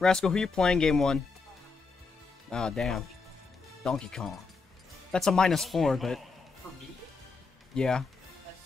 Rascal, who you playing game one? Oh, damn. Donkey Kong. That's a minus four, but For me, yeah. that's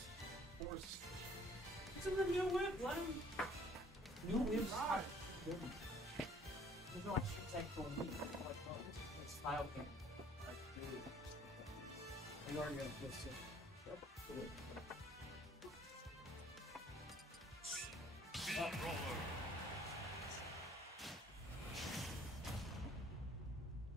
force. Isn't the new whip?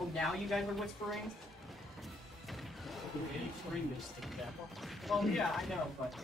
Oh, now you guys are whispering? Extreme Mystic Devil. Well, yeah, I know, but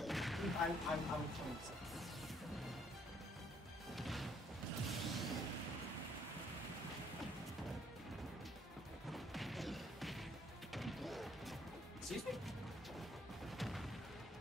I'm, I'm, I'm trying to say. Excuse me?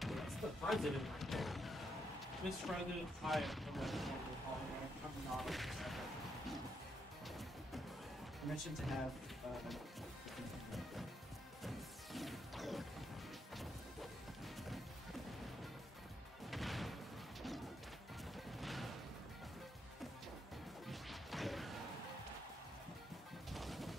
That's the president right there. Mr. President, I am the I'm not upset. Permission to have, uh,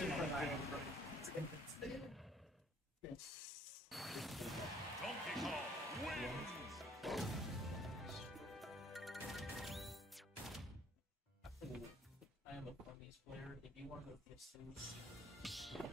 I am a Ponies player. If you want to go distance, Stop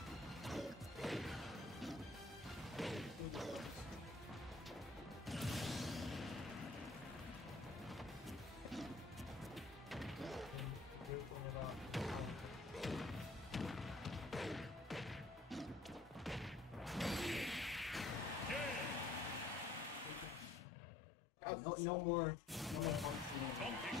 No, no more, no more monkeys.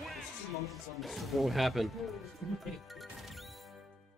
There's two monkeys on the sword. What would happen?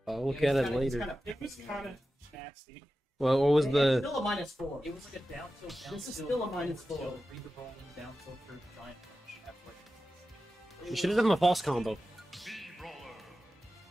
I'll look at it Kinda- it's later. kinda- it was kind of nasty. Well, what was It's the? still a minus four. It was like a down tilt, down This is still a minus tilt, four. Reaper rolling, down tilt for giant punch. Halfway. You should have done the false combo.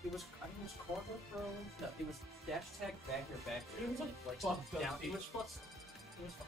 It was I think it was corner throws. No, it was dash tag back or back. It was like like fuck down. It was plus. It was fun.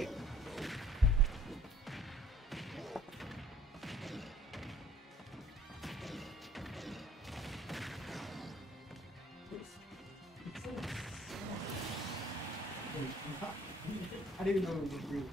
I didn't know it was real.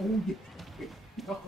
Oh yeah. No.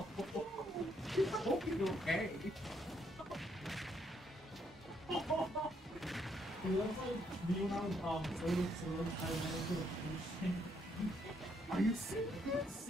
I hope you're okay. It looks like being on solo solo time manager Are you serious?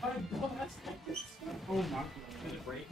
My gosh. Oh my god. Did it break?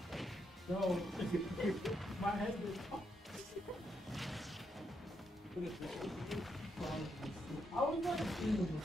No. My head is I was like, ew.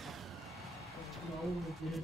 No, I was like, like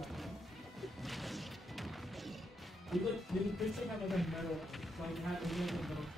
He looked, he looked picture had like a metal, like it had a little metal. No, wow, I know, I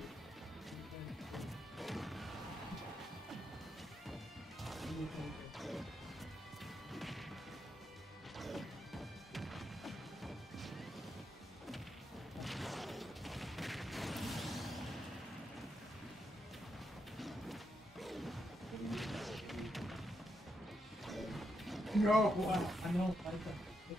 like that. Hey,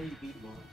how you beat you beat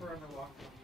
Forever walk. How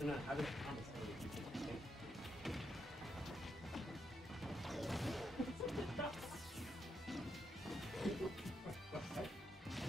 So now, how did it promise how did it beat?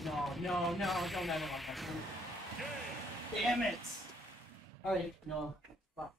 No, no, no, don't ever want that. Damn it! Alright, no. Fuck.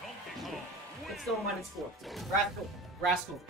Donkey Kong It's still a minus four. Rascal. Rascal.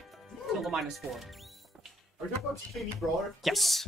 Still a minus four. Are we talking about TKD Brawler? Yes.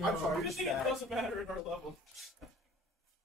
I'm sorry, I just think that. it doesn't matter in our level.